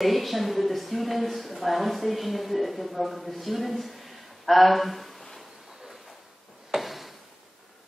stage and with the students, my own staging at the, the work with the students. Um,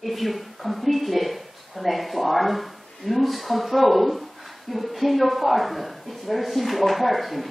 if you completely connect to Arnold, lose control, you would kill your partner. It's very simple, or hurt him.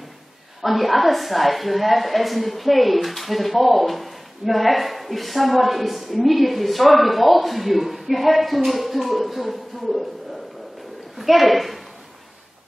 On the other side, you have, as in the play with a ball, you have, if somebody is immediately throwing a ball to you, you have to, to, to, to, uh, to get it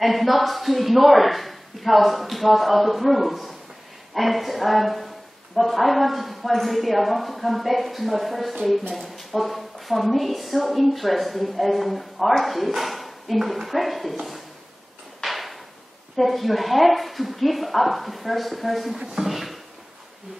and not to ignore it because, because out of rules. And um, what I wanted to point, maybe I want to come back to my first statement. What for me is so interesting as an artist in the practice that you have to give up the first person position.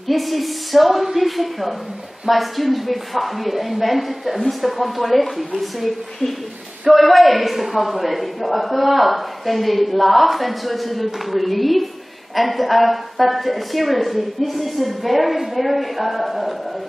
This is so difficult. My students, we, we invented uh, Mr. Controletti. We say, go away, Mr. Controletti, go, uh, go out. Then they laugh, and so it's a little bit relief. And, uh, but uh, seriously, this is a very, very uh, uh,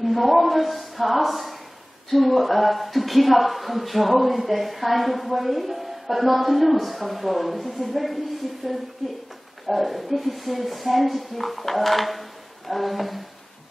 enormous task to, to give up control in that kind of way, but not to lose control. This is a very difficult, difficult sensitive um,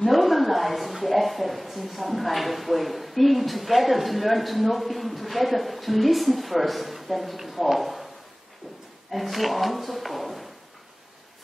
normalizing the effects in some kind of way. Being together, to learn to know being together, to listen first, then to talk, and so on and so forth.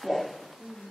Yeah.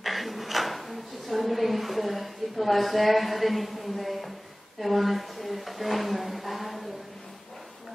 I'm just wondering if the people out there had anything they, they wanted to bring or add. Or...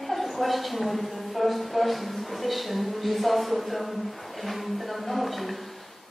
I have a question with the first person's position, which is also a term in phenomenology,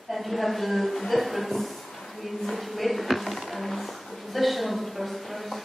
and you have the difference between situatedness and the position of the first person.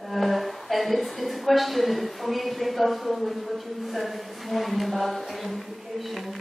Uh, and it's, it's a question, for me, it linked also with what you said this morning about identification.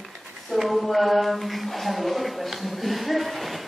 So um, I have a lot of questions.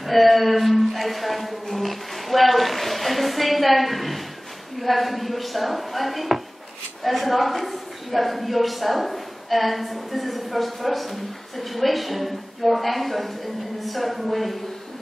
um, I try to, well, at the same time, you have to be yourself, I think. As an artist, you have to be yourself. And this is a first person situation. You're anchored in, in a certain way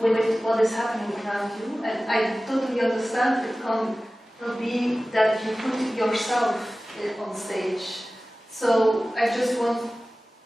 with it, what is happening around you. And I totally understand it can not be that you put yourself on stage. So I just want,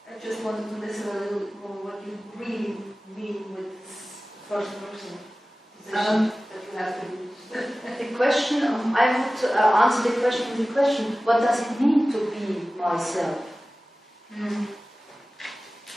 I just wanted to listen a little bit more what you really mean with this first person position um, that you have to do. The question, um, I would uh, answer the question with the question, what does it mean to be myself? Mm.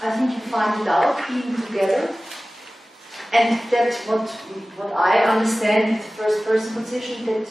I think you find it out being together and that what, what I understand the first person position that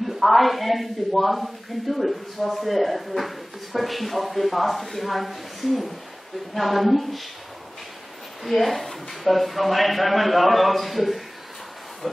you, I am the one who can do it. This was the, the description of the master behind the scene with Hermann Nitsch. Yeah. But from my time allowed also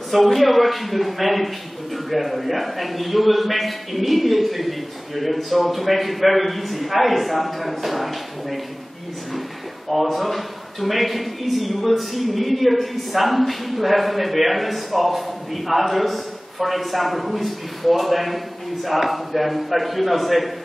so we are working with many people together, yeah? And you will make immediately the experience, so to make it very easy, I sometimes like to make it easy also to make it easy, you will see immediately some people have an awareness of the others. For example, who is before them, who is after them. Like, you know, say,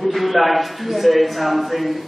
would you like to say something?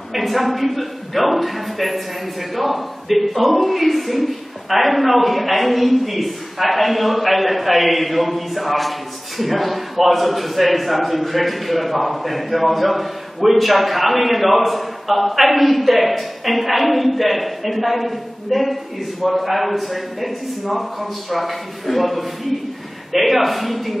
And some people don't have that sense at all. They only think, I am now here, I need this. I, I know I, I know these artists. Yeah? also to say something critical about them. Also, which are coming and also uh, I need that, and I need that, and I need, that is what I would say, that is not constructive for the feed. They are feeding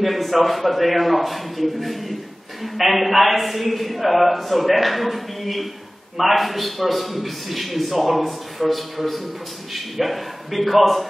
themselves, but they are not feeding the feed. And I think, uh, so that would be, my first person position is always the first person position, yeah? because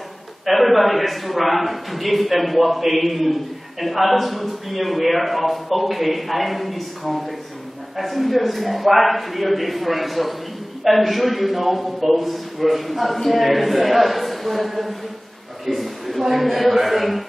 everybody has to run to give them what they need. And others would be aware of, okay, I'm in this context I think there's a quite clear difference of the, I'm sure you know both versions oh, of yeah, the yeah. Okay. One little thing.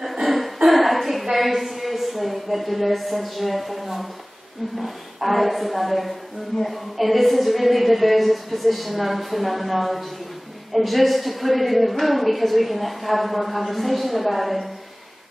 I take very seriously that Deleuze says je étonnant. Mm-hmm. That's another. Mm-hmm. And this is really Deleuze's position on phenomenology. And just to put it in the room, because we can have more conversation about it,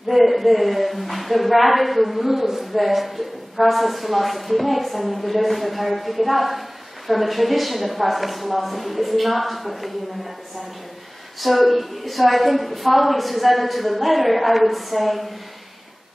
the, the, the radical moves that process philosophy makes, I mean, Deleuze and Guattari pick it up from a tradition of process philosophy, is not to put the human at the center. So, so I think following Susanne to the letter, I would say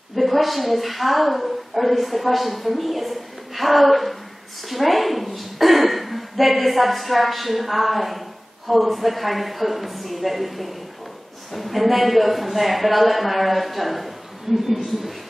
the question is how, or at least the question for me is how strange that this abstraction I holds the kind of potency that we think it holds. And then go from there, but I'll let Myra jump.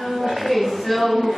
Okay, so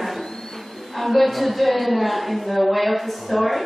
I'm going to do it in, a, in the way of a story,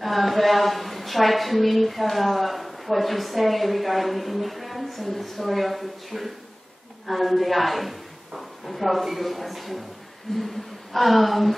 uh, but I'll try to link uh, what you say regarding immigrants and the story of the tree and the eye, and probably your question. Um,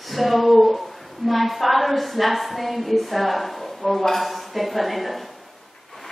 so my father's last name is uh, or was Tepaneda.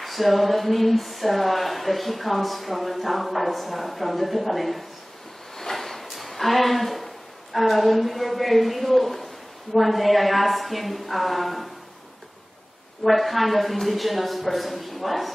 So that means uh, that he comes from a town that's uh, from the Tepanedas. And uh, when we were very little, one day I asked him uh, what kind of indigenous person he was.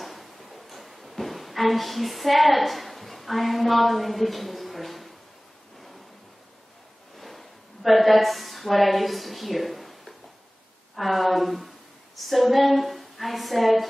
And he said, I am not an indigenous person. But that's what I used to hear. Um, so then I said,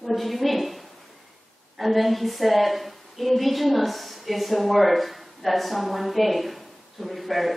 What do you mean? And then he said, Indigenous is a word that someone gave to refer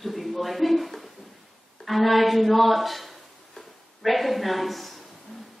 to people like me. And I do not recognize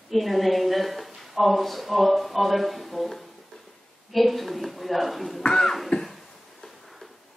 in a name that also other people gave to me without even knowing me.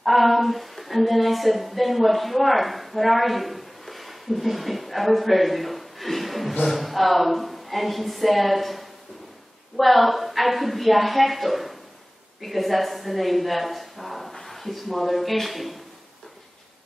Um, and then I said, then what you are? What are you? I was very little. Um, and he said, well, I could be a Hector, because that's the name that uh, his mother gave him.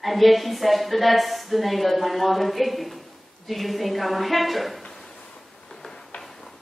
And yet he said, but that's the name that my mother gave me. Do you think I'm a Hector?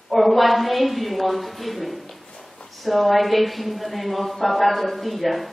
Or what name do you want to give me? So I gave him the name of Papa Tortilla.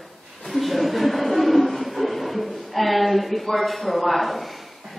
and it worked for a while.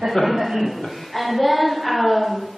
and then, um,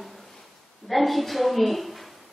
then he told me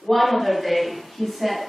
one other day, he said,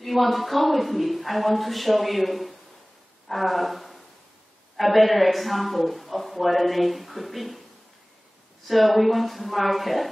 do you want to come with me? I want to show you uh, a better example of what a name could be. So we went to the market,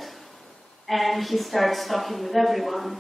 and he starts talking with everyone,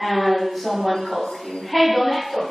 and someone calls him, hey, Don Hector.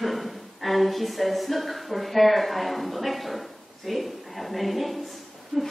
and he says, look, for her, I am Don Hector. See, I have many names.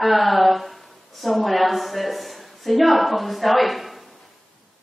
uh, someone else says, Señor, ¿cómo está hoy?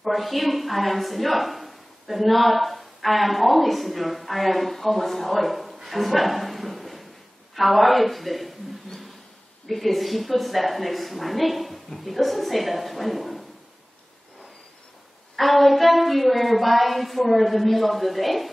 For him, I am Señor, but not I am only Señor, I am ¿cómo está as well. How are you today? Because he puts that next to my name. He doesn't say that to anyone. And like that, we were buying for the meal of the day.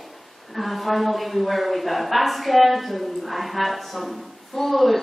Uh, finally, we were with a basket, and I had some food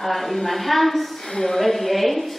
uh, in my hands. We already ate.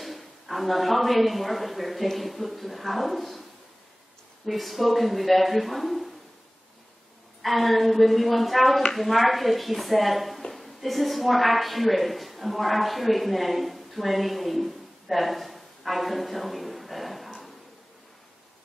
I'm not hungry anymore, but we're taking food to the house. We've spoken with everyone. And when we went out of the market, he said, This is more accurate, a more accurate name to anything that I can tell you that I have.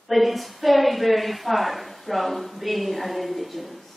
But it's very, very far from being an indigenous.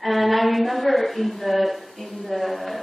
And I remember in the, in the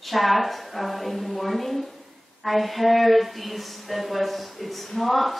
chat uh, in the morning, I heard this that was, it's not,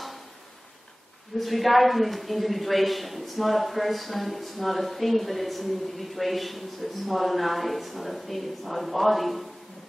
it was regarding individuation. It's not a person, it's not a thing, but it's an individuation. So it's not an eye, it's not a thing, it's not a body,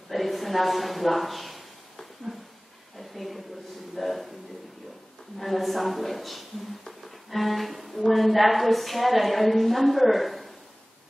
but it's an assemblage. I think it was in the, in the video, an assemblage. And when that was said, I, I remember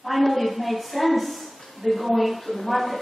finally it made sense, the going to the market.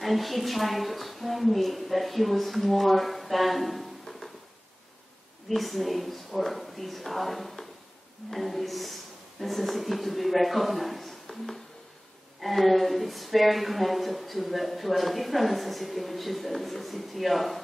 And he trying to explain me that he was more than these names or these I and this necessity to be recognized. And it's very connected to, the, to a different necessity, which is the necessity of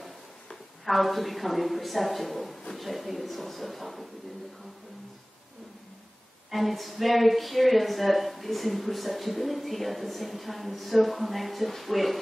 how to become imperceptible, which I think is also a topic within the conference. And it's very curious that this imperceptibility at the same time is so connected with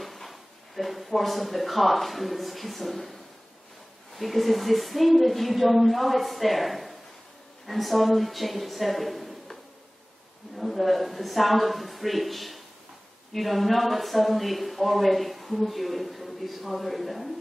the force of the caught and the schism. Because it's this thing that you don't know it's there, and suddenly changes everything. You know, the, the sound of the fridge. You don't know, but suddenly already pulled you into this other event.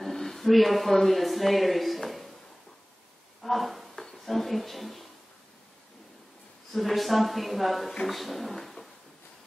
And three or four minutes later, you say, ah, something changed. So there's something about of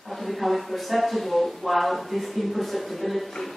how to become imperceptible while this imperceptibility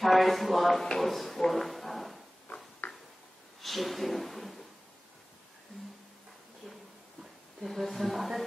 carries a lot of force for uh, shifting of people. There were some other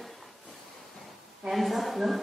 hands up, no?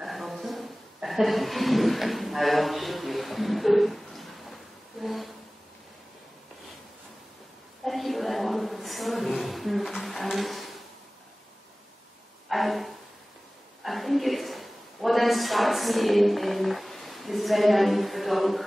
Alfonso? I won't shoot you. Thank you, I wanted the story. And I, I think it's, what then strikes me in, in this Benjamin Verdonck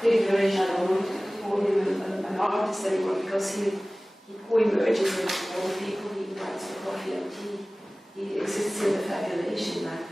figuration, I don't want to call him an, artist anymore because he, he co-emerges with all people he invites for coffee and tea. He exists in the fabulation line.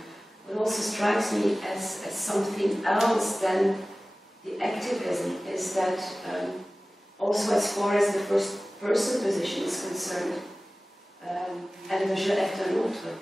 What also strikes me as, as something else than the activism is that um, also as far as the first person position is concerned, um, and efter l'autre,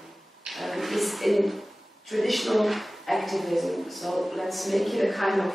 um, is in traditional activism. So let's make it a kind of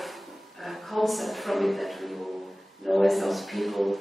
uh, concept from it that we will know as those people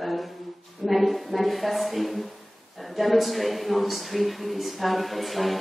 um, mani- manifesting, uh, demonstrating on the street with these pamphlets like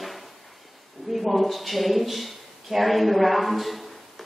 we want change, carrying around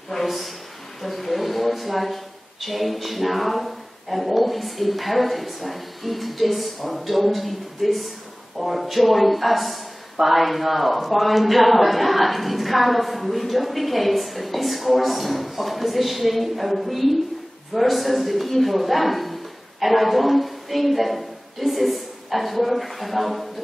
those, those billboards like change now, and all these imperatives like eat this or don't eat this or join us By now. by now. Yeah, it, it kind of reduplicates a discourse of positioning a we versus the evil them. And I don't think that this is at work about the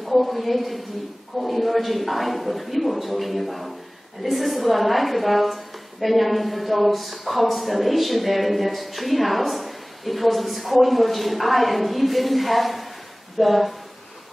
co-created, the co-emerging I, what we were talking about. And this is what I like about Benjamin Verdonck's constellation there in that treehouse. It was this co-emerging I, and he didn't have the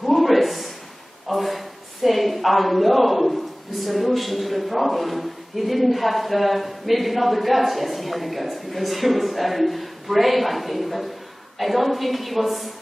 hubris of saying, I know the solution to the problem. He didn't have the, maybe not the guts, yes, he had the guts because he was very brave, I think, but I don't think he was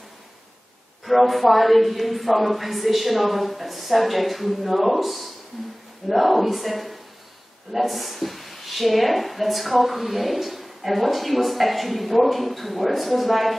profiling him from a position of a, a subject who knows. Mm-hmm. No, he said, let's share, let's co-create. And what he was actually working towards was like,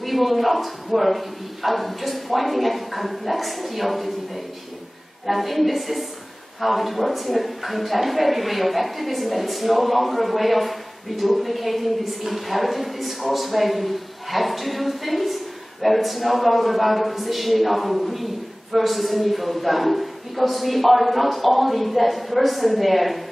we will not work. I'm just pointing at the complexity of the debate here. And I think this is how it works in a contemporary way of activism, that it's no longer a way of reduplicating this imperative discourse where you have to do things, where it's no longer about a positioning of a we versus an evil them, because we are not only that person there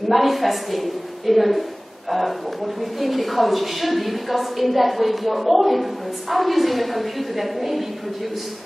manifesting in a uh, what we think ecology should be, because in that way we are all hypocrites. I'm using a computer that may be produced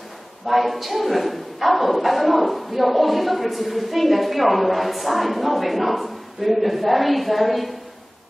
by children. Apple, I don't know. We are all hypocrites if we think that we are on the right side. No, we're not. We're in a very, very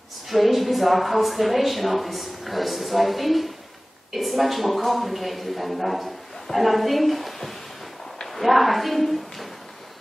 strange, bizarre constellation of this person. So I think it's much more complicated than that. And I think, yeah, I think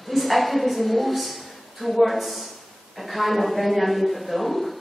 this activism moves towards a kind of Benjamin Verdonck,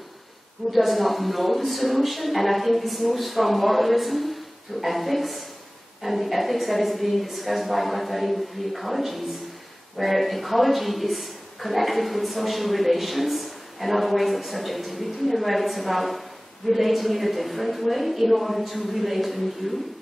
who does not know the solution, and I think this moves from moralism to ethics, and the ethics that is being discussed by Guattari in the ecologies, where ecology is connected with social relations and other ways of subjectivity, and where it's about relating in a different way in order to relate anew,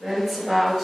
where it's about,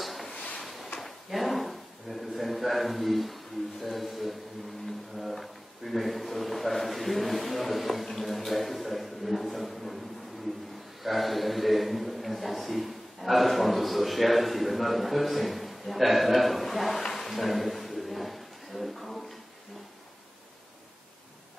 yeah, And at the same time, he, he says in uh, remake social practices, it's not a function and exercise, but it is something that needs to be every day and and to see other forms of sociality, but not eclipsing yeah, that level. yeah, it's, yeah.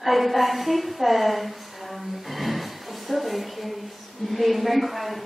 I, I think that um, I'm still very curious, being very quiet.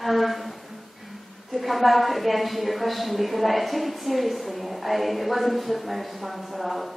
Um, to come back again to your question, because I took it seriously. I, it wasn't flip my response at all.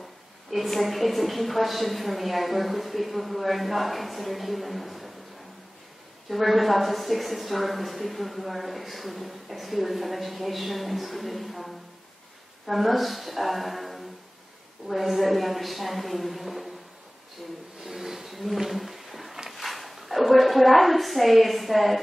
It's a, it's a key question for me. I work with people who are not considered human most of the time. To work with autistics is to work with people who are excluded, excluded from education, excluded from, from most um, ways that we understand being human to, to, to. Uh, What, what I would say is that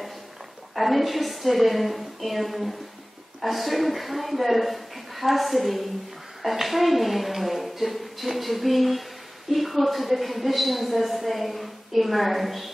I'm interested in, in a certain kind of capacity, a training in a way, to, to, to be equal to the conditions as they emerge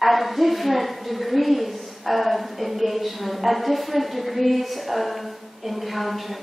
at different degrees of engagement, at different degrees of encounter.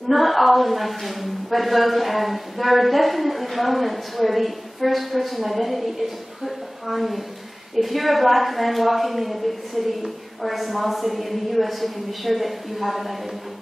Not all my film, but both and. There are definitely moments where the first person identity is put upon you. If you're a black man walking in a big city or a small city in the US, you can be sure that you have an identity.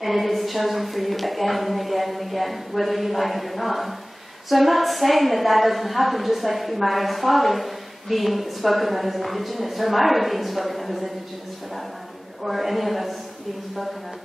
And it is chosen for you again and again and again, whether you like it or not. So I'm not saying that that doesn't happen, just like Myra's father being spoken of as indigenous, or Myra being spoken of as indigenous for that matter, or any of us being spoken of.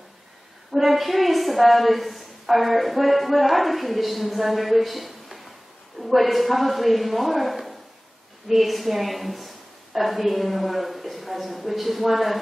What I'm curious about is, are what, what are the conditions under which what is probably more the experience of being in the world is present, which is one of,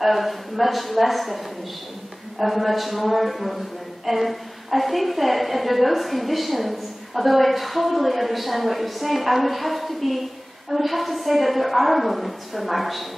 of much less definition, of much more movement. And I think that under those conditions, although I totally understand what you're saying, I would have to be, I would have to say that there are moments for marching.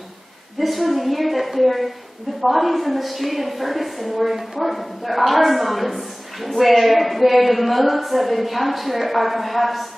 This was a year that there, the bodies in the street in Ferguson were important. There are Yes, moments yes, where, where the modes of encounter are perhaps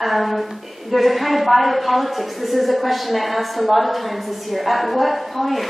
um, there's a kind of biopolitics. This is a question I asked a lot of times this year. At what point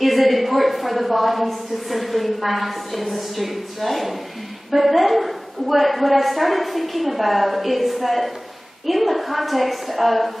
is it important for the bodies to simply mass in the streets, right? But then what, what I started thinking about is that in the context of,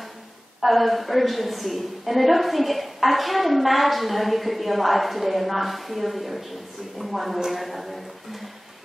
of urgency, and I don't think, I can't imagine how you could be alive today and not feel the urgency in one way or another.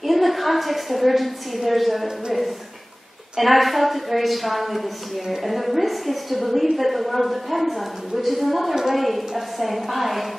In the context of urgency, there's a risk. And I felt it very strongly this year. And the risk is to believe that the world depends on you, which is another way of saying I,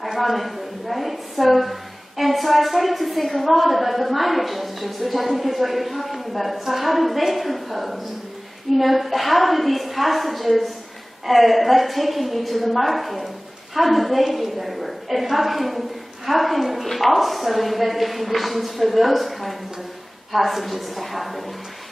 ironically, right? So, and so I started to think a lot about the minor gestures, which I think is what you're talking about. So how do they compose? You know, how do these passages, uh, like taking you to the market, how do they do their work? And how can, how can we also invent the conditions for those kinds of passages to happen?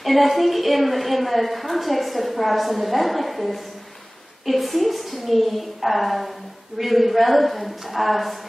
And I think in in the context of perhaps an event like this, it seems to me um, really relevant to ask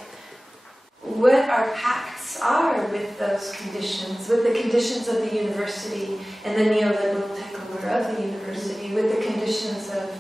what our pacts are with those conditions, with the conditions of the university and the neoliberal takeover of the university, with the conditions of,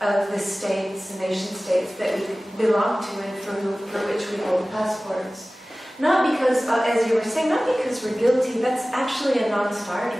of the states, nation states that we belong to and for, who, for which we hold passports. Not because, uh, as you were saying, not because we're guilty, that's actually a non-starter.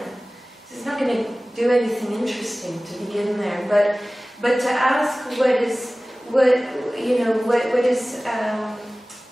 It's not going to do anything interesting to begin there, but but to ask what is what you know what what is um,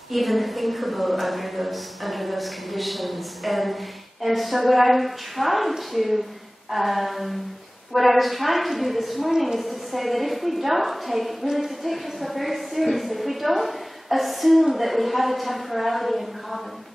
even thinkable under those under those conditions, and and so what I'm trying to um, what I was trying to do this morning is to say that if we don't take really to take this very seriously, if we don't assume that we have a temporality in common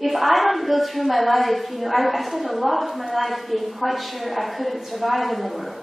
if I don't go through my life, you know, I, I spent a lot of my life being quite sure I couldn't survive in the world.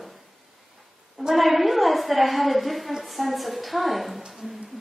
When I realized that I had a different sense of time,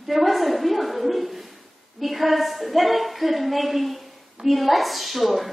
there was a real relief. Because then I could maybe be less sure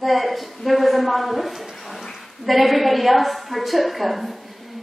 that there was a monolithic time, that everybody else partook of.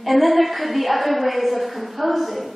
And then there could be other ways of composing.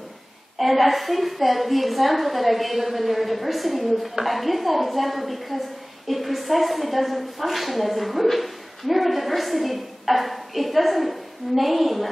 And I think that the example that I gave of the neurodiversity movement, I give that example because it precisely doesn't function as a group. Neurodiversity, uh, it doesn't name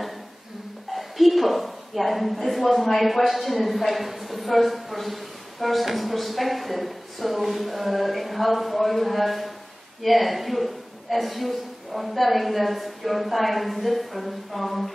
people. Yeah, this was my question. In fact, it's the first pers- person's perspective. So uh, in how far you have, yeah, you as you are telling that your time is different from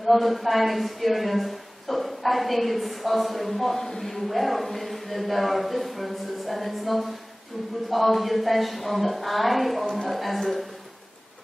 another time experience. So I think it's also important to be aware of it, that there are differences, and it's not to put all the attention on the I, on the, as a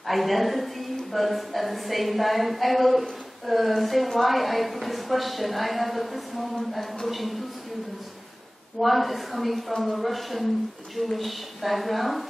identity, but at the same time, I will uh, say why I put this question. I have at this moment, I'm coaching two. One is coming from a Russian Jewish background.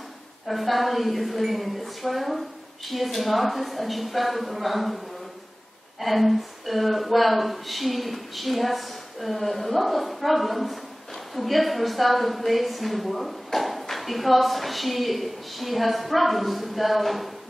Her family is living in Israel. She is an artist and she traveled around the world. And uh, well, she she has uh, a lot of problems to give herself a place in the world because she she has problems to tell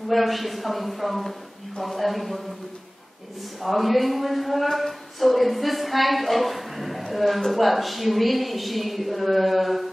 where she's coming from because everybody is arguing with her. So it's this kind of uh, well, she really she. Uh,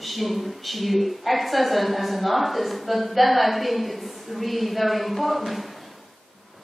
she, she acts as an, as an artist, but then I think it's really very important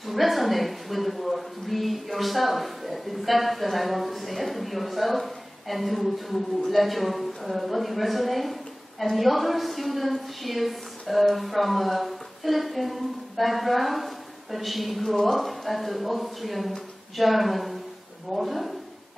to resonate with the world, to be yourself. It's that that I want to say, to be yourself and to, to let your uh, body resonate. And the other student, she is uh, from a Philippine background, but she grew up at the Austrian-German border.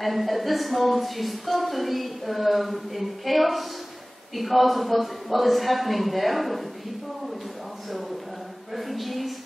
And at this moment, she's totally um, in chaos because of what, what is happening there with the people, with also uh, refugees.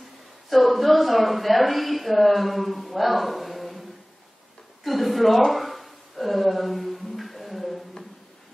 So those are very, um, well, um, to the floor um, um,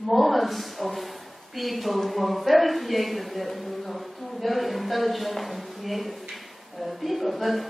moments of people who are very creative, those are two very intelligent and creative uh, people. But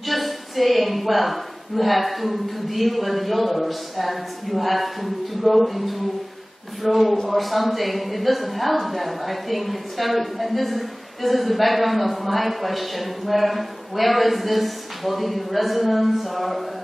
just saying, well, you have to, to deal with the others and you have to, to go into the flow or something, it doesn't help them. I think. It's very, and this is, this is the background of my question, where, where is this bodily resonance or, uh,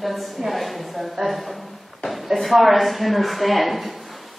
that's, Uh, as far as I can understand,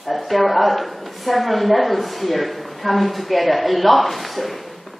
uh, there are several levels here coming together, a lot, so,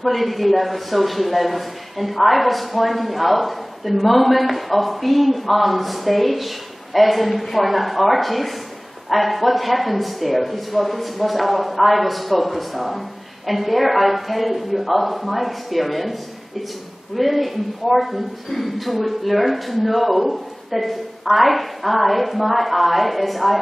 political levels, social levels, and I was pointing out the moment of being on stage as an, for artist and what happens there. This was, this was what I was focused on. And there I tell you out of my experience, it's really important to learn to know that I, I, my I, as I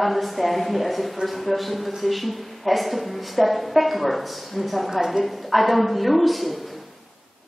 understand me as a first person position, has to step backwards in some kind. I don't lose it.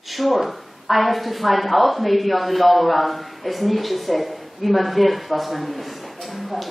Sure, I have to find out maybe on the long run, as Nietzsche said, wie man wird, was man ist.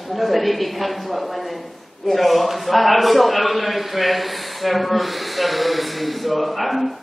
Nobody becomes what one is. Yes. So, so Uh, I would, so- I would like to add several, several things. So I'm,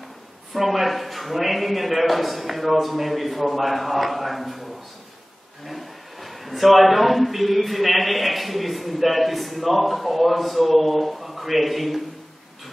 from my training and everything, and also maybe from my heart, I'm philosopher. yeah. So I don't believe in any activism that is not also creating,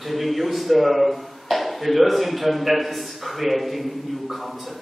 to, to use the, the term, that is creating new content.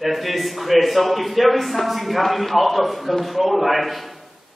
That is create. So if there is something coming out of control, like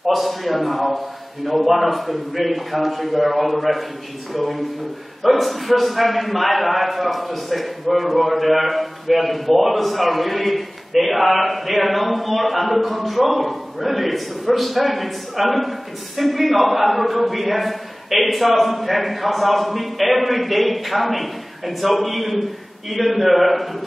Austria now, you know, one of the really country where all the refugees going through. So it's the first time in my life after the Second World War there, where the borders are really, they are, they are no more under control. Really, it's the first time. It's under, it's simply not under control. We have 8,000, 10,000 people every day coming, and so even even the, the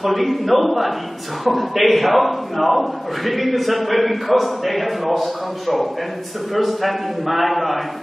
police, nobody. So they help now, really a certain way, because they have lost control. And it's the first time in my life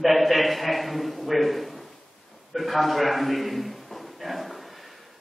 that that happened with the country I'm living. Yeah.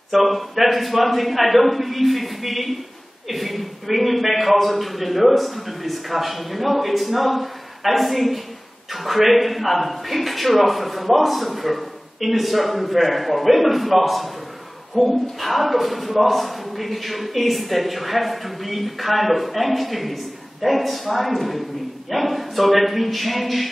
So that is one thing. I don't believe if we if we bring it back also to the Deleuze to the discussion, you know, it's not. I think to create a picture of a philosopher in a certain way, or women philosopher, who part of the philosophy picture is that you have to be a kind of activist. That's fine with me. Yeah? So that we change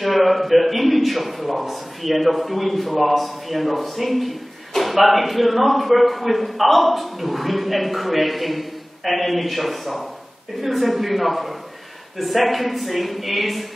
the, the image of philosophy and of doing philosophy and of thinking. But it will not work without doing and creating an image of self. It will simply not work. The second thing is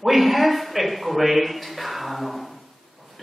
we have a great canon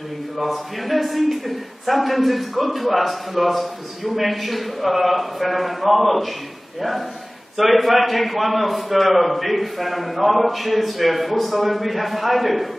doing philosophy, and I think sometimes it's good to ask philosophers. You mentioned uh, phenomenology, yeah. So if I take one of the big phenomenologies, we have Husserl and we have Heidegger,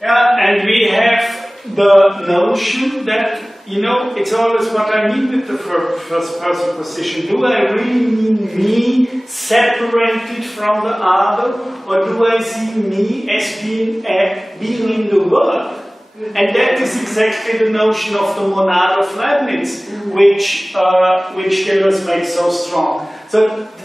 yeah, and we have the notion that you know, it's always what I mean with the fir- first person position. Do I really mean me separated from the other, or do I see me as being, uh, being in the world? And that is exactly the notion of the monad of Leibniz, which, uh, which Deleuze makes so strong. So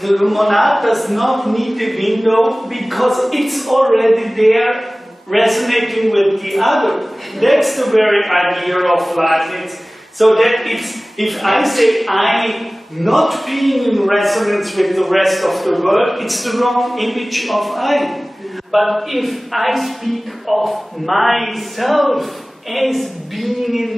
the monad does not need a window because it's already there resonating with the other. That's the very idea of Leibniz. So that it's, if I say I not being in resonance with the rest of the world, it's the wrong image of I. But if I speak of myself as being in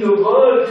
the world,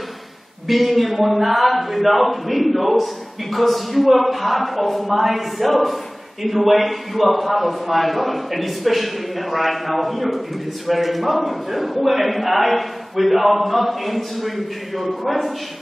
being a monad without windows, because you are part of myself in the way you are part of my world, and especially right now here in this very moment. yeah? Who am I without not answering to your question?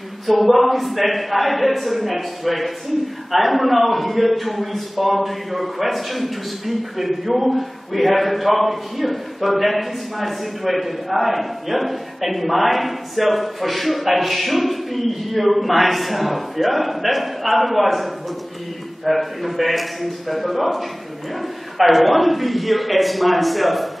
So what is that I? That's an abstract thing. I'm now here to respond to your question, to speak with you We have a topic here, but that is my situated I, yeah? And myself, for sure, I should be here myself, yeah? That, otherwise it would be uh, in a bad sense pathological, yeah? I want to be here as myself,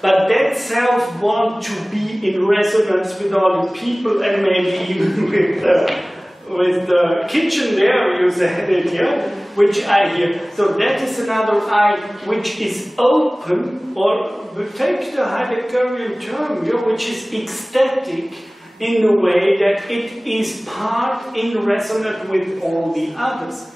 but that self want to be in resonance with all the people and maybe even with the, with the kitchen there, you said it, yeah? Which I hear. So that is another eye which is open, or take the Heideggerian term, yeah, which is ecstatic in the way that it is part in resonance with all the others.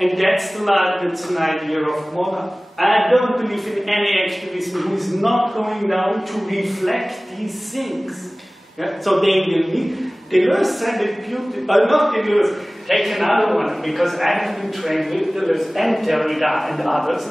And that's the Leibnizian idea of monarch. I don't believe in any activism who is not going down to reflect these things. Yeah? So they need. Deleuze said it beautifully. Uh, not Deleuze. Take another one because I have been trained with Deleuze and Derrida and others.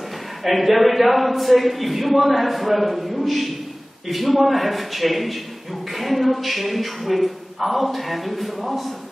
And Derrida would say, if you want to have revolution, if you want to have change, you cannot change without having philosophy.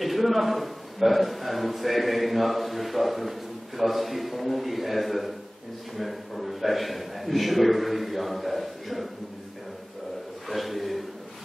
It will not work. But I would say maybe not to refer to philosophy only as an instrument for reflection. I think Sure. we're really beyond that. You know, in this kind of, uh, especially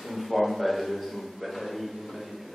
informed by the wisdom, by the in particular.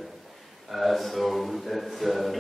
Uh, so that's, uh,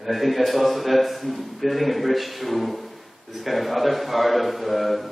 and I think that's also that's building a bridge to this kind of other part of uh,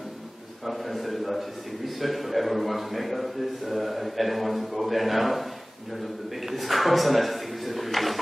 this conference that is artistic research. Whatever we want to make of this, uh, I, I don't want to go there now in terms of the big discourse on artistic research, which is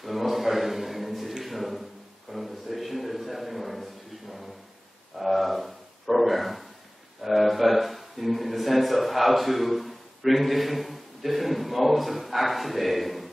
for the most part an, an institutional conversation that is happening or institutional uh, program. Uh, but in, in the sense of how to bring different different modes of activating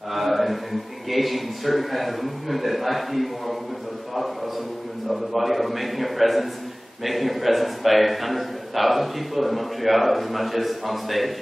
uh, and, and engaging in certain kinds of movement that might be more movements of thought, but also movements of the body, of making a presence, making a presence by hundreds, a thousand people in Montreal as much as on stage,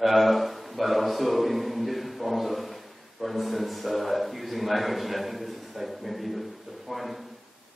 uh, but also in, in different forms of, for instance, uh, using language. And I think this is like maybe the, the point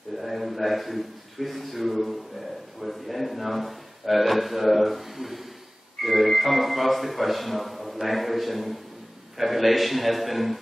that I would like to, to twist to uh, towards the end now, uh, that uh, we've uh, come across the question of, of language and fabulation has been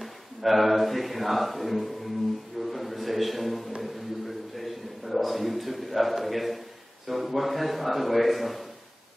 uh, taken up in, in your conversation, in, in your presentation, but also you took it up, I guess. So what kind of other ways of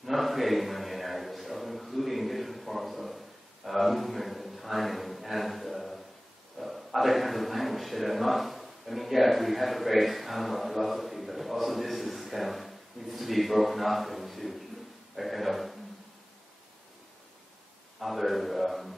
not creating money narratives, of including different forms of uh, movement and timing and uh, uh, other kinds of language that are not, I mean, yeah, we have a great of philosophy, but also this is kind of, needs to be broken up into a kind of other um,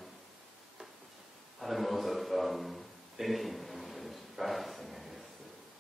modes of um, thinking and, and practicing, I guess,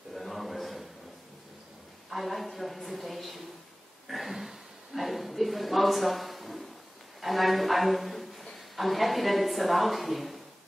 that are non-Western. I liked your hesitation. I, different modes of, and I'm, I'm, I'm happy that it's allowed here.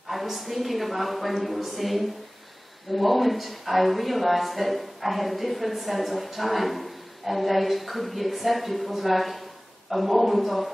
I was thinking about when you were saying the moment I realized that I had a different sense of time and that it could be accepted was like a moment of.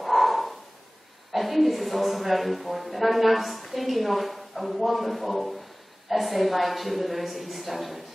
Also very important. And I'm now thinking of a wonderful essay by Deleuze, He Stuttered.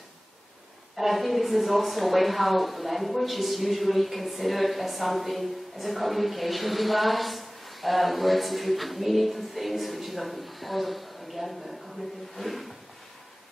And I think this is also a way how language is usually considered as something, as a communication device, uh, words attribute meaning to things, which is of course, again, the cognitive thing.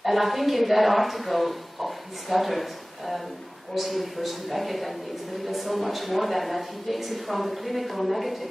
And I think in that article of Stuttered, um, of course he refers to Beckett and things, but he does so much more than that. He takes it from the clinical negative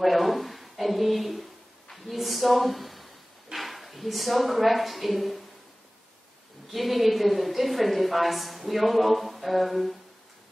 realm, and he he's so he's so correct in giving it in a different device. We all know um,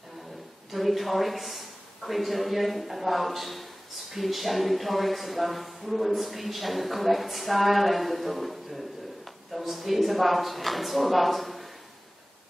uh, the rhetorics, Quintilian, about speech and rhetorics, about fluent speech and the correct style and the, the, the, those things about, it's all about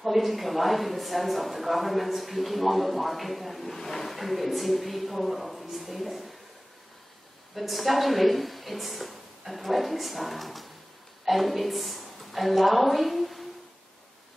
political life in the sense of the government speaking on the market and convincing people of these things. But stuttering, it's a poetic style. And it's allowing,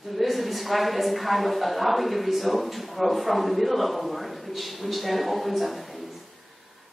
the Deleuze described it as a kind of allowing a result to grow from the middle of a word, which, which then opens up things.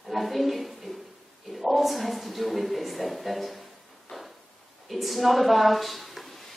And I think it, it, it also has to do with this, that, that it's not about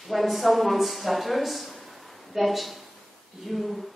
when someone stutters that you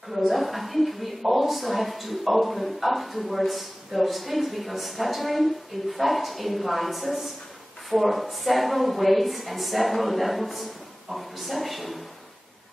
close up. I think we also have to open up towards those things because stuttering, in fact, implies us for several ways and several levels of perception.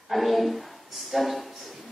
I mean, stutter,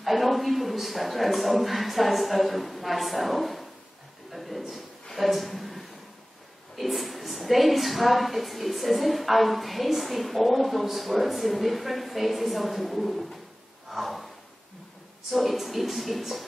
I know people who stutter, and sometimes I stutter myself a bit, but it's, they describe it, it's as if I'm tasting all those words in different phases of the moon. So it's, it's, it's,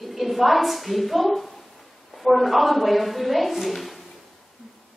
it invites people for another way of relating,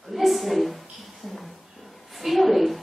listening, feeling.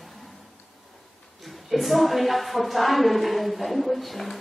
It's opening up for time and, and language. And,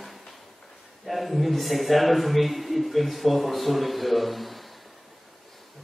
Yeah, I mean, this example for me, it brings forth also like the,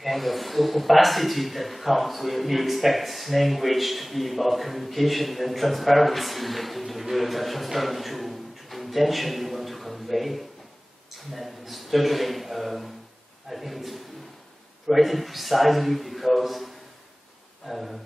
kind of opacity that comes. We, we expect language to be about communication and transparency, that the, words are transparent to, to the intention we want to convey. And then the stuttering, um, I think it's created precisely because uh,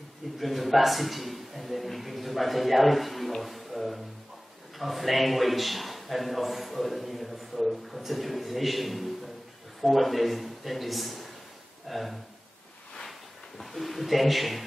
it, it brings opacity and then it brings the materiality of, um, of language and of uh, even of uh, conceptualization. Before there's then this um, attention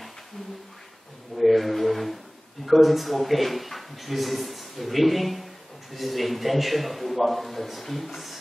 where, where because it's opaque, it resists the reading, it resists the intention of the one that speaks.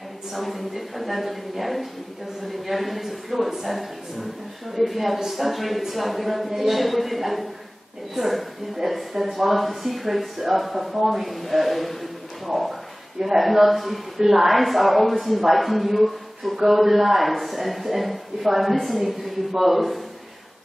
and it's something different than the linearity, because the linearity is a fluid sentence. If you have the stuttering, it's like the repetition with it, and it's, Sure, that's, that's one of the secrets of performing uh, talk. You have not, the lines are always inviting you to go the lines. And, and if I'm listening to you both,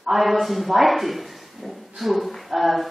I was invited to uh,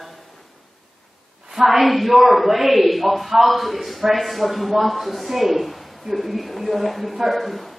find your way of how to express what you want to say. You, you, you,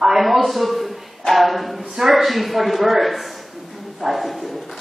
I'm also um, searching for the words,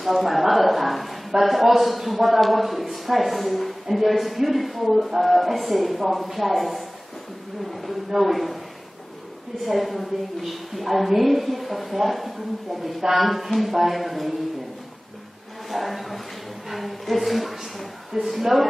not my mother tongue, but also to what I want to express. And there is a beautiful uh, essay from Kleist, you, you know it. Please help me in English. Die allmähliche Verfertigung der Gedanken beim Reden. Slow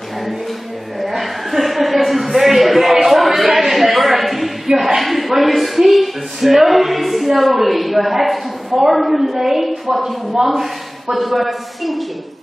this is very, very old-fashioned word. You have, when you speak slowly, slowly, you have to formulate what you want, what you are thinking.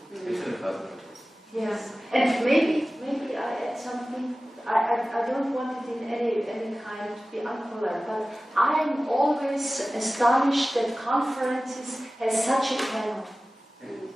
Yes. And maybe, maybe I add something. I, I, I don't want it in any, any kind to be unpolite, but I'm always astonished that conferences have such a talent. Mm.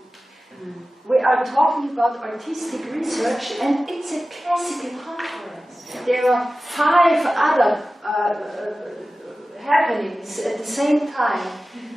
Mm. We are talking about artistic research, and it's a classical conference. There are five other uh, uh, happenings at the same time.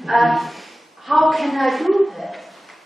Uh, how can I do that?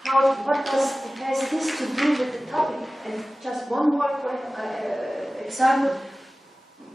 How, what does has this to do with the topic? And just one more uh, example.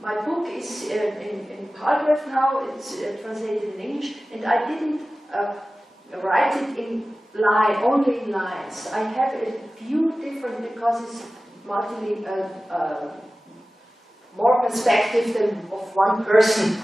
My book is uh, in, in Palgrave now, it's uh, translated in English, and I didn't write it in line, only in lines. I have a few different, because it's multi, uh, uh, more perspective than of one person.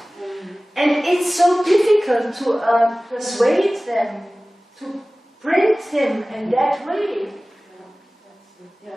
And it's so difficult to uh, persuade them to print him in that way.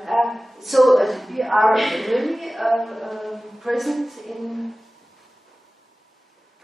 Uh, so uh, we are really uh, uh, present in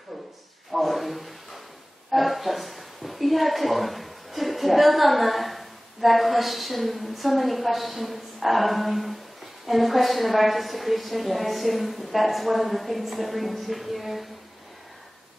codes or in, just Yeah, to, to, to Yeah. build on that, that question, so many questions, um, and the question of artistic research, I Yes. assume that's one of the things that brings you here.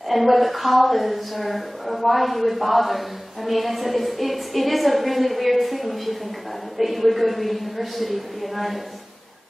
And what the call is, or, or why you would bother. I mean, it's, a, it's, it's, it is a really weird thing if you think about it, that you would go to a university to be an artist.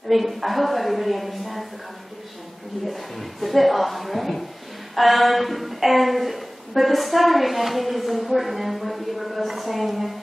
I mean, I hope everybody understands the contradiction, because it's a bit odd, right? Um, and but the stuttering, I think, is important, and what you were both saying.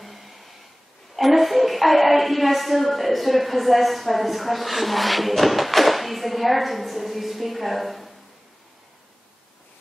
And I think I, I you know, still uh, sort of possessed by this question of the, these inheritances you speak of.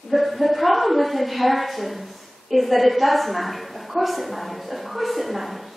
The, the problem with inheritance is that it does matter. Of course it matters. Of course it matters.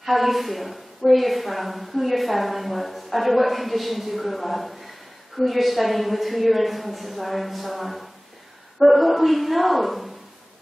How you feel, where you're from, who your family was, under what conditions you grew up, who you're studying with, who your influences are, and so on. But what we know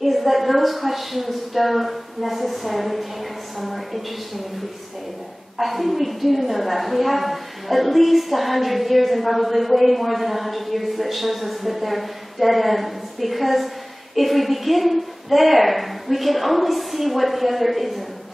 is that those questions don't necessarily take us somewhere interesting if we stay there. I think we do know that. We have at least 100 years and probably way more than 100 years that shows us that they're dead ends. Because if we begin there, we can only see what the other isn't,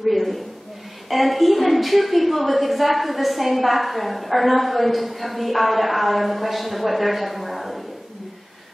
really. And even two people with exactly the same background are not going to be eye to eye on the question of what their is.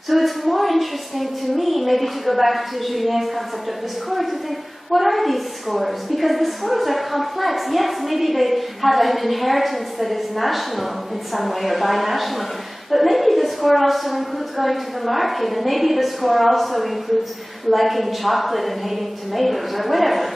So it's more interesting to me, maybe to go back to Julien's concept of the score, to think, what are these scores? Because the scores are complex. Yes, maybe they have an inheritance that is national in some way or binational, but maybe the score also includes going to the market, and maybe the score also includes liking chocolate and hating tomatoes or whatever.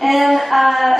And uh,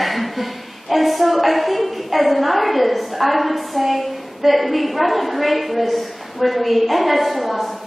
and so I think as an artist, I would say that we run a great risk when we, and as philosophers,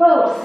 both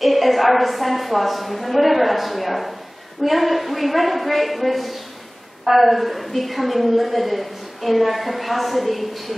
i- as our descent philosophers, and whatever else we are, we, under, we run a great risk of becoming limited in our capacity to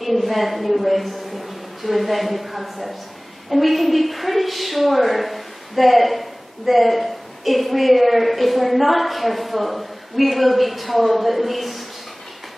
invent new ways of thinking, to invent new concepts. And we can be pretty sure that, that if, we're, if we're not careful, we will be told at least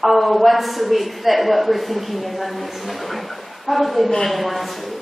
oh, once a week that what we're thinking is unreasonable. Probably more than once a week.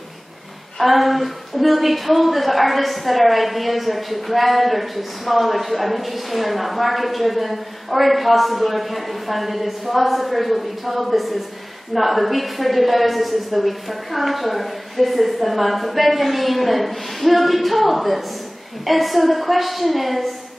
Um, we'll be told as artists that our ideas are too grand or too small or too uninteresting or not market driven or impossible or can't be funded. As philosophers, we'll be told this is not the week for Deleuze, this is the week for Kant, or this is the month of Benjamin, and we'll be told this. And so the question is,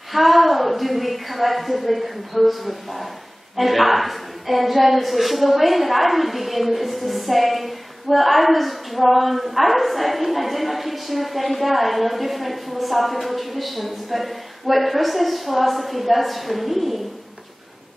how do we collectively compose with that? And I, and generously. So the way that I would begin is to say, well, I was drawn, I was, I mean, I did my PhD with Derrida, no different philosophical traditions, but what process philosophy does for me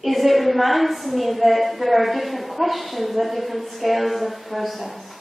is it reminds me that there are different questions at different scales of process.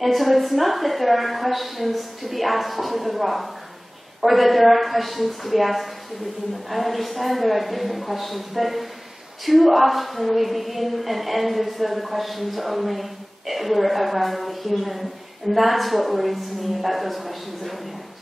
And so it's not that there aren't questions to be asked to the rock, or that there aren't questions to be asked to the human. I understand there are different questions, but too often we begin and end as though the questions only were around the human, and that's what worries me about those questions of impact.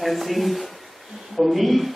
I think for me,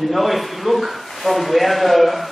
you know, if you look from where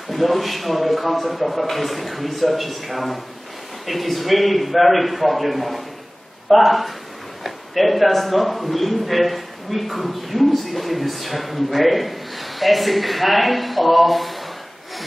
the notion or the concept of artistic research is coming, it is really very problematic. But that does not mean that we could use it in a certain way as a kind of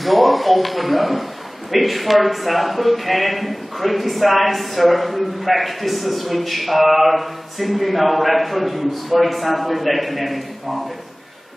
door opener, which, for example, can criticize certain practices which are simply now reproduced, for example, in the academic context.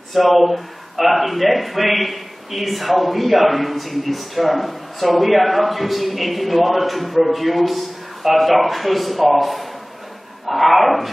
So, uh, in that way, is how we are using this term. So, we are not using it in order to produce uh, doctors of art,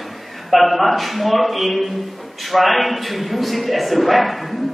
but much more in trying to use it as a weapon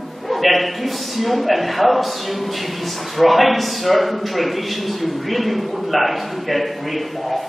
that gives you and helps you to destroy certain traditions you really would like to get rid of.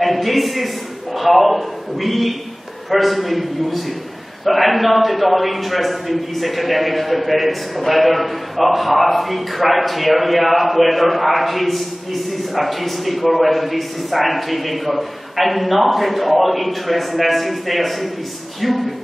And this is how we personally use it. So I'm not at all interested in these academic debates whether uh, Harvey criteria, whether artist, this is artistic or whether this is scientific. Or, I'm not at all interested. I think they are simply stupid.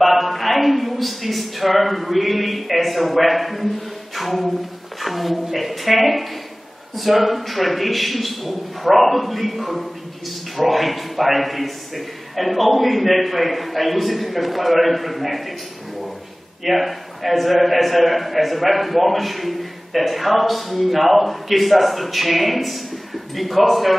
But I use this term really as a weapon to, to attack certain traditions who probably could be destroyed by this. And only in that way, I use it in a very pragmatic way. yeah, as a, as a, as a weapon war machine that helps me now, gives us the chance, because there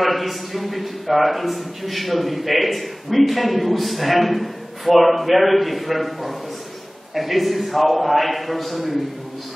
are these stupid uh, institutional debates, we can use them for very different purposes. And this is how I personally use,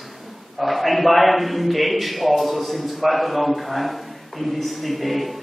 uh, and why I'm engaged also since quite a long time in this debate,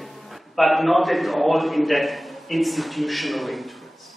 but not at all in that institutional interest.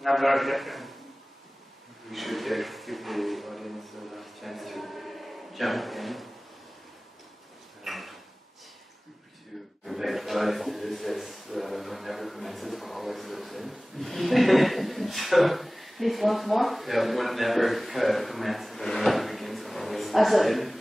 And I'm very happy. We should give the audience a last chance to jump in. Um, To contextualize this as uh, one never commences, always. so, Please, once more. yeah, one never commences, but one never begins, always Also- lives in.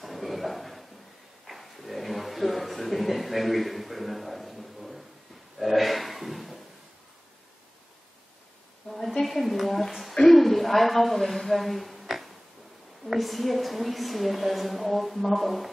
So, uh, yeah, anyone who sitting, maybe we didn't put enough ice on the floor. Uh, Well, I think in the art, the eye novel is very, we see it, we see it as an old model,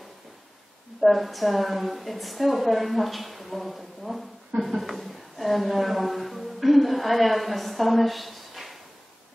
but um, it's still very much promoted, no? and um, I am astonished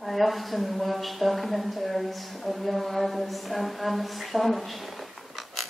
I often watch documentaries of young artists and I'm astonished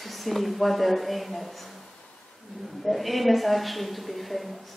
to see what their aim is. Their aim is actually to be famous.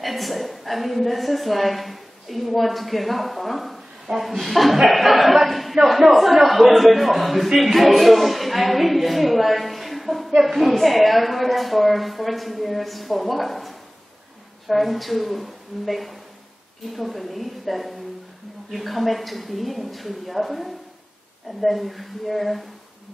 It's, I mean, this is like, you want to give up, huh? But, no, no, no, Well, no. the thing also. I really feel like, Yeah, please. okay, I worked for 40 years for what? Trying to make people believe that you, you come into being through the other, and then you hear,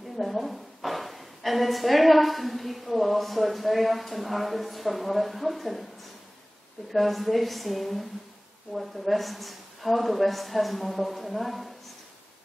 you know. And it's very often people also, it's very often artists from other continents, because they've seen what the West, how the West has modeled an artist.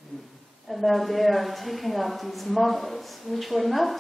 Mm-hmm. And now they are taking up these models, which were not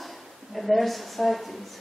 in their societies.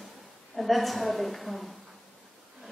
And that's how they come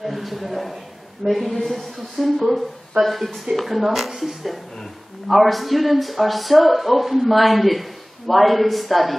the world. Maybe this is too simple, but it's the economic system. Mm. Our students are so open-minded while they study,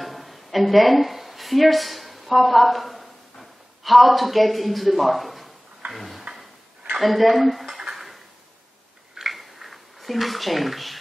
and then fears pop up how to get into the market. Mm. And then things change.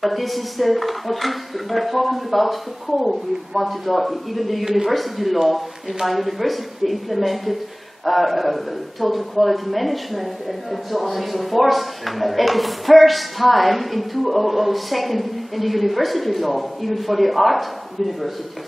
But this is the, what we were talking about Foucault. We wanted, even the university law, in my university, they implemented uh, uh, total quality management and, and so on and so forth. At the first time in 2002 in the university law, even for the art universities.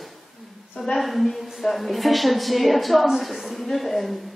So that means that we Efficiency have and so on and so forth. succeeded in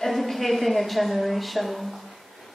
educating a generation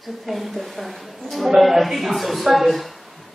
to think differently. But I think it's also that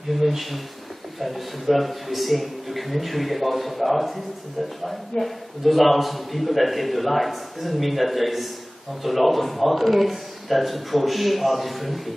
you mentioned, if I understood well, that you were saying documentary about young artists, is that right? Yeah. Those are also the people that get the lights. Doesn't mean that there is not a lot of models Yes. that approach Yes. art differently.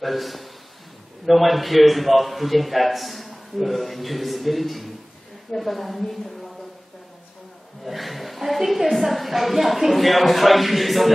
But no one cares about putting that uh, into visibility. Yeah, but I need a lot of them as well. Yeah. I think there's something, oh, yeah, please. Okay, I was trying to use on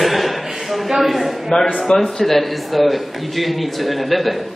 Go My response to that is though you do need to earn a living.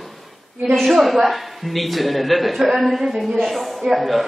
Yeah, sure. What? You need to earn a living. To earn a living, yes. Yes. Yeah. You know?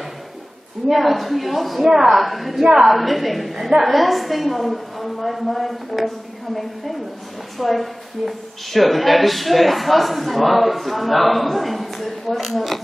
Yeah. But we also Yeah, to yeah. living. And the That- last thing on, on my mind was becoming famous. It's like, yes. Sure, but that I'm sure it wasn't how on the our, markets are on our now. minds. It was not,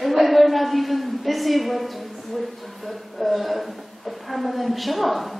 and we were not even busy with, with the, uh, a permanent job.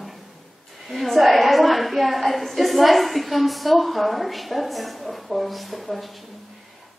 So I, I want, yeah, I, just life becomes so harsh? That's, of course, the question.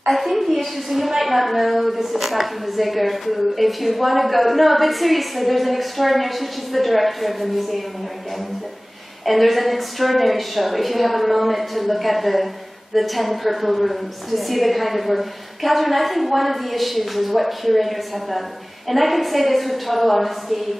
I think the issue, so you might not know, this is Catherine de Zegher, who, if you want to go, no, but seriously, there's an extraordinary, she's the director of the museum here again. And there's an extraordinary show, if you have a moment to look at the, the 10 purple rooms, to see the kind of work. Catherine, I think one of the issues is what curators have done. And I can say this with total honesty,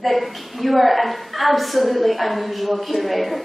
that you are an absolutely unusual curator.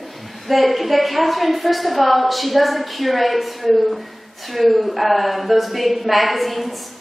That, that Catherine, first of all, she doesn't curate through through uh, those big magazines.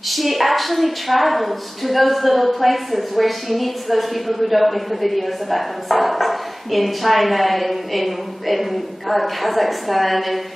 She actually travels to those little places where she meets those people who don't make the videos about themselves in China, in, in, in God, Kazakhstan, and,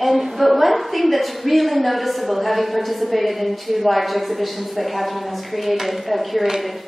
and but one thing that's really noticeable, having participated in two large exhibitions that Catherine has created, uh, curated,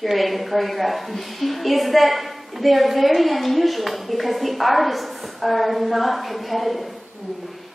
curated, choreographed, is that they're very unusual because the artists are not competitive.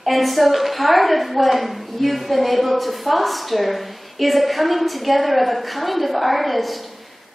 And so part of what you've been able to foster is a coming together of a kind of artist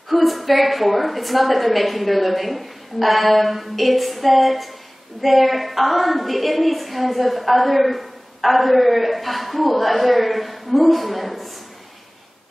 who's very poor. It's not that they're making their living. Um, it's that they're on the, in these kinds of other other parcours, other movements.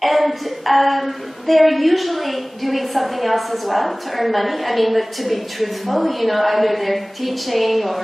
And um, they're usually doing something else as well to earn money. I mean, to be truthful, you know, either they're teaching or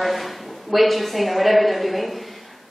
waitressing or whatever they're doing.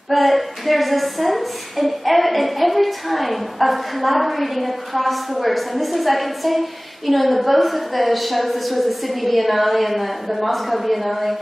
But there's a sense in, ev- in every time of collaborating across the works. And this is, I can say, you know, in the, both of the shows, this was the Sydney Biennale and the, the Moscow Biennale,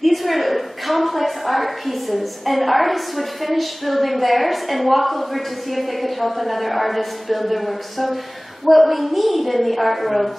these were complex art pieces. And artists would finish building theirs and walk over to see if they could help another artist build their work. So what we need in the art world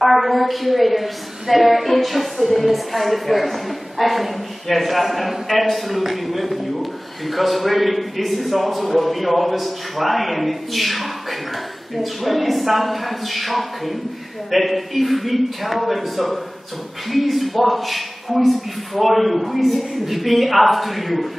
are more curators that are interested in this kind of work, I think. Yes, I'm absolutely with you, Because really, this is also what we always try, and it's shocking. It's really sometimes shocking that if we tell them so, so please watch who is before you, who is being after you.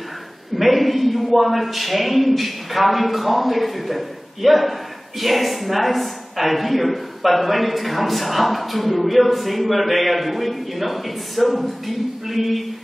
Maybe you want to change, come in contact with them. Yeah, yes, nice idea, but when it comes up to the real thing where they are doing, you know, it's so deeply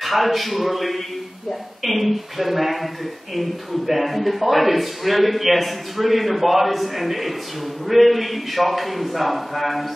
culturally Yeah. implemented into them. In the And bodies. it's really, yes, it's really in the bodies, and it's really shocking sometimes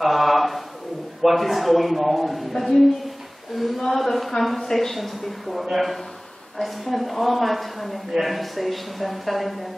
uh, what is going on here. But you need a lot of conversations before. Yeah, I spend all my time in Yeah. conversations and telling them,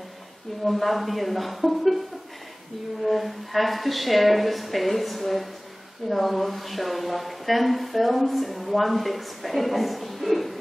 you will not be alone. you will have to share the space with, you know, show like 10 films in one big space.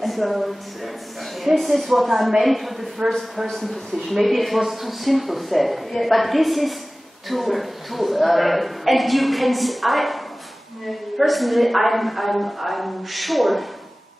so it's, it's This is what I meant with the first person position. Maybe it was too simple said, but this is to, to, uh, and you can, s- I, personally, I'm, I'm, I'm sure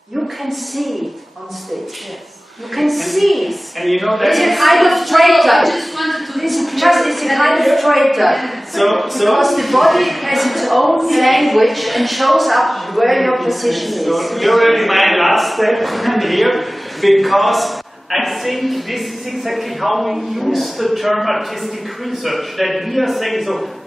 you can see it on stage. Yes. You can see it. and you know It's a kind of traitor. just wanted to. It's just, it's a kind of traitor. So, so, Because the body has its own language and shows up where your position is. so is. you're really my last step here because I think this is exactly how we use the term artistic research. That we are saying, so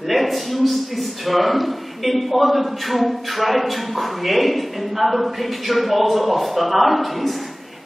let's use this term in order to try to create another picture also of the artist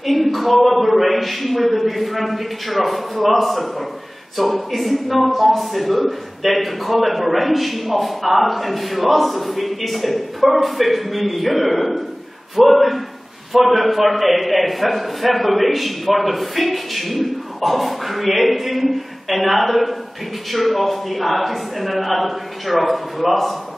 in collaboration with a different picture of a philosopher. So is it not possible that the collaboration of art and philosophy is a perfect milieu for the for the for a, a fa- fabulation, for the fiction of creating another picture of the artist and another picture of the philosopher.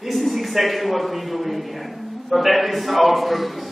This is exactly what we do in here. So that is our purpose.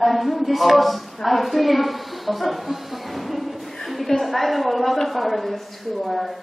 And this oh. was, I feel, oh. Because I know a lot of artists who are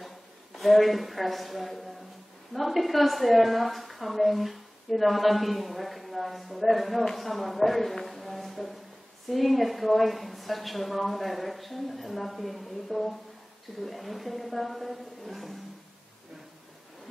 very depressed right now. Not because they are not coming, you know, not being recognized, whatever. No, some are very recognized, but seeing it going in such a wrong direction and not being able to do anything about it is.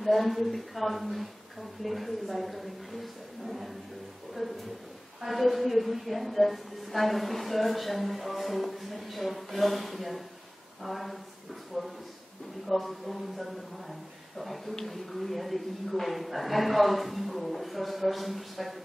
Then you become completely like a recluse. But I totally agree yeah, that this kind of research and also this mixture of philosophy and art, it's, it's works because it opens up the mind. So I totally agree, yeah, the ego, I call it ego, the first person perspective.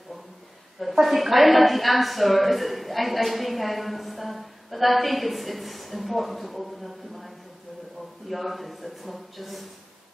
But, But the I'm not the answer, it, I, I think I understand. But I think it's, it's important to open up the minds of the, of the artists. It's not just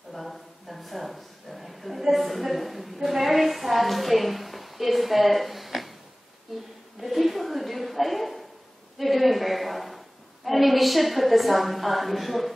about themselves. I totally This- agree. The very sad thing is that the people who do play it, they're doing very well. I mean, we should put this on, on,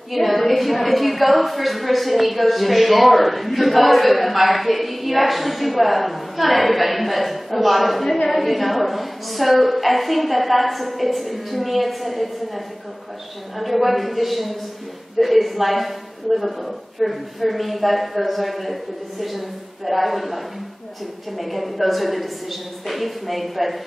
you know, if you, if you go first person, you go straight in, you go with the market, you, you actually do well. Not everybody, but a oh, lot of them, you know. So I think that that's, a- it's, to me, it's, a, it's an ethical question. Under what mm-hmm. conditions is life livable? For, for me, that, those are the, the decisions that I would like to, to make, and those are the decisions that you've made, but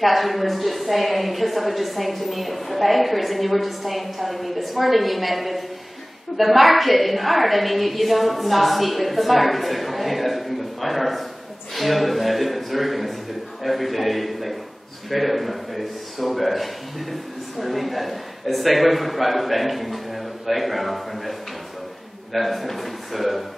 Catherine was just saying, and Christoph was just saying to me, it's the bankers, and you were just saying, telling me this morning you met with the market in art, I mean, you, you don't not meet with the market, It's a complete, right? I think the fine arts field, and I live in Zurich, and I see it every day, like, straight up in my face, so bad. It's really bad. It's like going for private banking to have a playground for investment, so in that sense, it's, uh,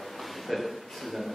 but, Susanne.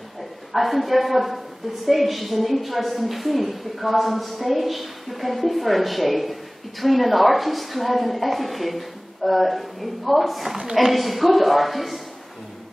I think therefore the stage is an interesting field because on stage you can differentiate between an artist who has an etiquette uh, impulse and is a good artist,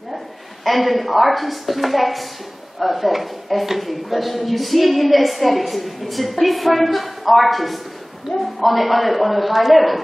yeah, and an artist who lacks uh, that ethically question. You see it in the aesthetics. It's a different artist Yeah. on a, on a, on a high level,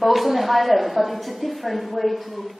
both on a high level, but it's a different way to,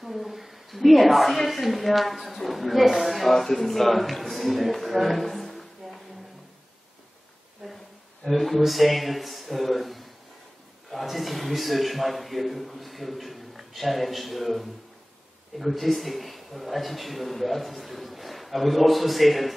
to, to be an artist. see it in the art too. Yes. Artists are. Uh, you were saying that uh, artistic research might be a good field to, to challenge the egotistic uh, attitude of the artist. I would also say that,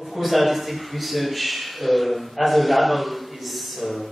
of course, artistic research uh, as a label is um,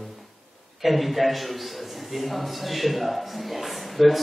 can be dangerous as it's been institutionalized. But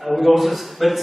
I would also, but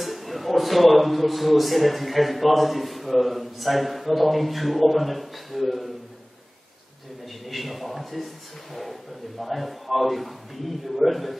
also I would also say that it has a positive um, side, not only to open up the, the imagination of artists or open the mind of how they could be in the world, but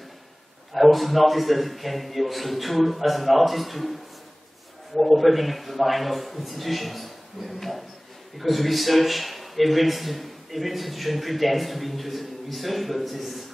I also noticed that it can be also a tool as an artist to for opening up the mind of institutions. Because research, every, institu- every institution pretends to be interested in research, but this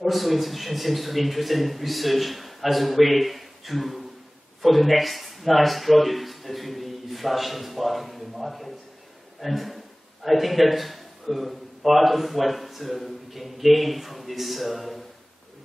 also institution seems to be interested in research as a way to, for the next nice product that will be flashy and sparkling in the market. And I think that uh, part of what uh, we can gain from this uh,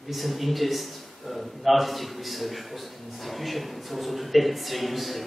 recent interest uh, in artistic research for an institution is also to take it seriously.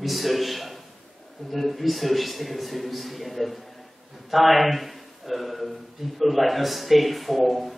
Research, that research is taken seriously and that the time uh, people like us take for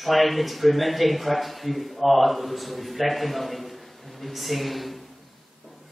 trying, experimenting practically with art, but also reflecting on it and mixing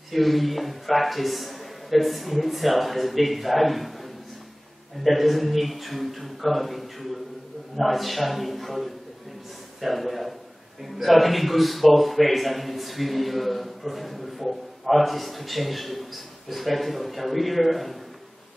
theory and practice, that in itself has a big value. And that doesn't need to, to come up into a, nice, shiny product that will sell well. So I think it goes both ways. I mean, it's really uh, profitable for artists to change the perspective of career and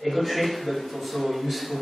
ego trip, but it's also useful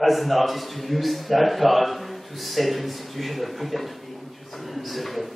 as an artist to use that card to say to institutions that pretend to be interested in research, but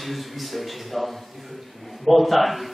to use research is done differently, more time,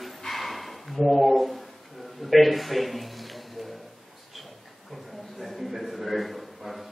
more, uh, better framing and uh, I think that's a very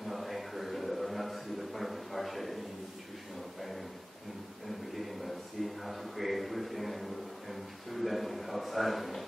not anchor or not see the point of departure in institutional framing in, in the beginning, but seeing how to create within and, and through them and outside of them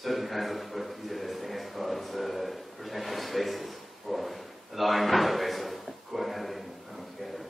certain kinds of what Lisa Lesting has called uh, protective spaces for allowing other ways of and coming together,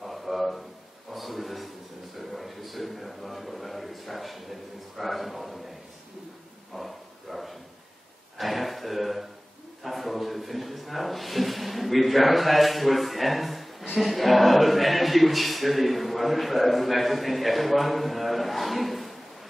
of uh, also resistance in a certain way to a certain kind of logical value extraction that is inscribed in all domains of production. I have the tough role to finish this now. We've dramatized towards the end. Uh, a lot of energy, which is really wonderful. I would like to thank everyone, uh,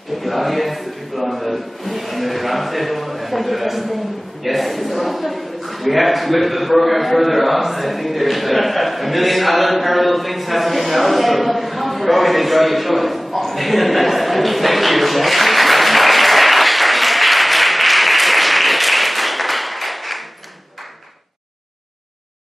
the audience, the people on the on the round table, and uh, yes, we have to whip the program further on. I think there's uh, a million other parallel things happening now, so go ahead and enjoy your choice. thank you.